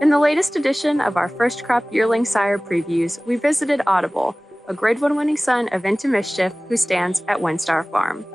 In the latest edition of our first crop yearling sire previews, we visited Audible, a grade one winning son of Into Mischief who stands at Winstar Farm.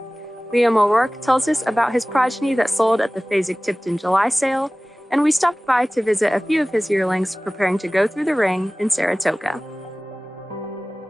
Liam O'Rourke tells us about his progeny that sold at the Fasig-Tipton July sale, and we stopped by to visit a few of his yearlings preparing to go through the ring in Saratoga.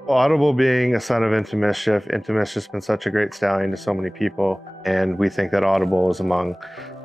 Audible being a son of Into Mischief, Into Mischief's been such a great stallion to so many people, and we think that Audible is among,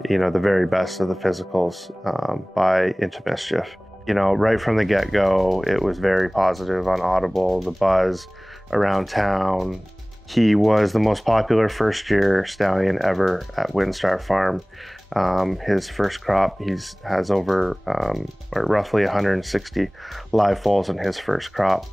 you know, the very best of the physicals um, by Into Mischief. You know, right from the get-go, it was very positive on Audible, the buzz around town. He was the most popular first-year stallion ever at Winstar Farm. Um, his first crop, he's has over um, or roughly 160 live foals in his first crop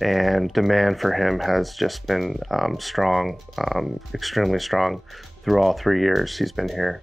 and demand for him has just been um, strong, um, extremely strong through all three years he's been here.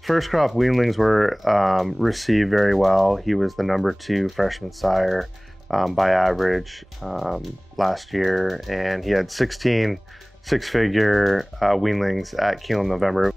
First crop weanlings were um, received very well. He was the number two freshman sire um, by average um, last year, and he had 16 six-figure uh, weanlings at Keeneland November.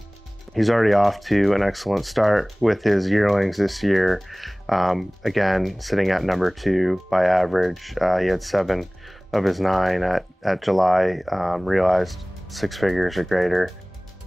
He's already off to an excellent start with his yearlings this year. Um, again, sitting at number two by average. Uh, he had seven of his nine at, at July, um, realized six figures or greater.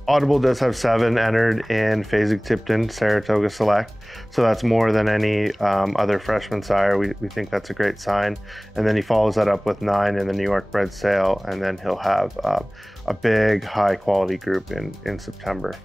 Audible does have seven entered in Fasig-Tipton Saratoga Select, so that's more than any um, other freshman sire. We, we think that's a great sign. And then he follows that up with nine in the New York bred sale, and then he'll have uh, a big high quality group in, in September.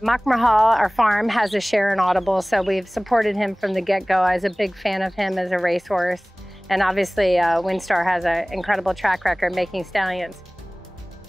Mark our farm, has a share in Audible, so we've supported him from the get-go. I was a big fan of him as a racehorse. And obviously, uh, Winstar has an incredible track record making stallions.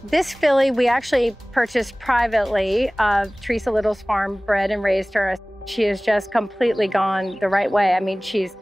This filly we actually purchased privately of Teresa Little's farm, bred and raised her. She has just completely gone the right way. I mean, she's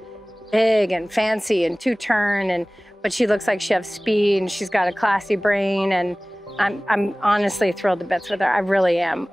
big and fancy and two-turn, and but she looks like she has speed and she's got a classy brain, and I'm, I'm honestly thrilled to bits with her. I really am.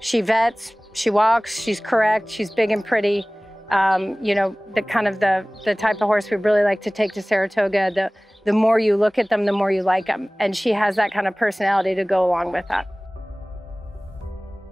She vets, she walks, she's correct, she's big and pretty. Um, you know, the kind of the, the type of horse we really like to take to Saratoga. The, the more you look at them, the more you like them. And she has that kind of personality to go along with that.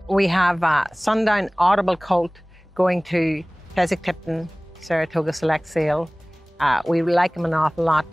We have a Sundown Audible colt going to Fasig-Tipton Saratoga Select Sale. Uh, we like them an awful lot.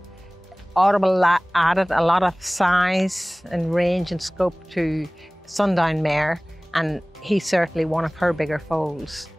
Audible added a lot of size and range and scope to Sundown Mare and he's certainly one of her bigger foals.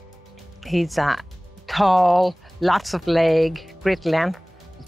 He's uh, tall, lots of leg, great length,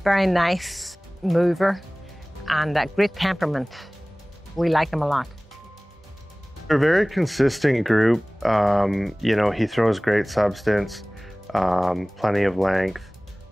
very nice mover, and a great temperament. We like him a lot. They're a very consistent group. Um, you know, he throws great substance, um, plenty of length,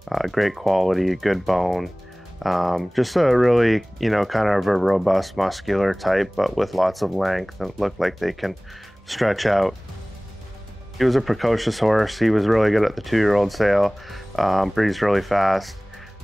uh, great quality, good bone. Um, just a really, you know, kind of a robust muscular type, but with lots of length and look like they can stretch out. He was a precocious horse. He was really good at the two-year-old sale, um, breezed really fast,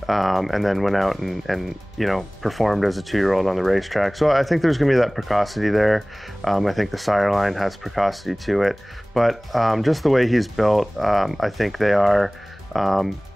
um, and then went out and, and, you know performed as a two-year-old on the racetrack. So I think there's going to be that precocity there. Um, I think the sire line has precocity to it, but um, just the way he's built, um, I think they are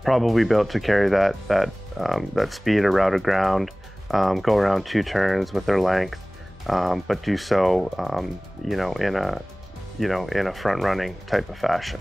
probably built to carry that that that speed around a ground, go around two turns with their length um, but do so, um, you know, in a, you know, in a front-running type of fashion.